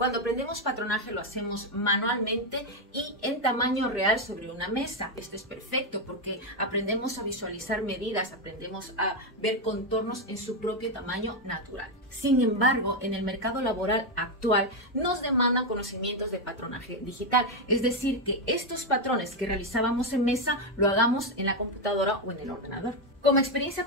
Cuando aprendemos patronaje lo hacemos manualmente y en tamaño real sobre una mesa. Esto es perfecto porque aprendemos a visualizar medidas, aprendemos a ver contornos en su propio tamaño natural. Sin embargo, en el mercado laboral actual nos demandan conocimientos de patronaje digital, es decir, que estos patrones que realizábamos en mesa lo hagamos en la computadora o en el ordenador. Como experiencia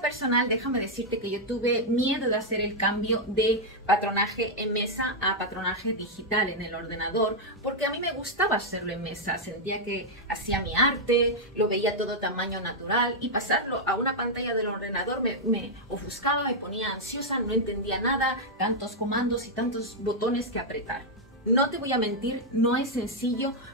personal, déjame decirte que yo tuve miedo de hacer el cambio de patronaje en mesa a patronaje digital en el ordenador, porque a mí me gustaba hacerlo en mesa, sentía que hacía mi arte, lo veía todo tamaño natural y pasarlo a una pantalla del ordenador me, ofuscaba, me ponía ansiosa, no entendía nada, tantos comandos y tantos botones que apretar. No te voy a mentir, no es sencillo,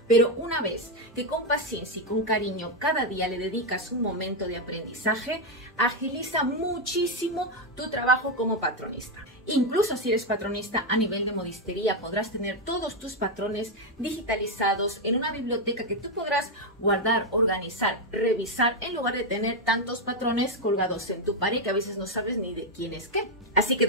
pero una vez que con paciencia y con cariño cada día le dedicas un momento de aprendizaje, agiliza muchísimo tu trabajo como patronista. Incluso si eres patronista a nivel de modistería, podrás tener todos tus patrones digitalizados en una biblioteca que tú podrás guardar, organizar, revisar, en lugar de tener tantos patrones colgados en tu pared que a veces no sabes ni de quién es qué. Así que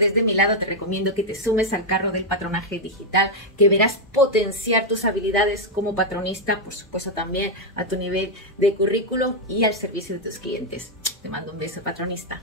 desde mi lado te recomiendo que te sumes al carro del patronaje digital, que verás potenciar tus habilidades como patronista, por supuesto también a tu nivel de currículum y al servicio de tus clientes. Te mando un beso, patronista.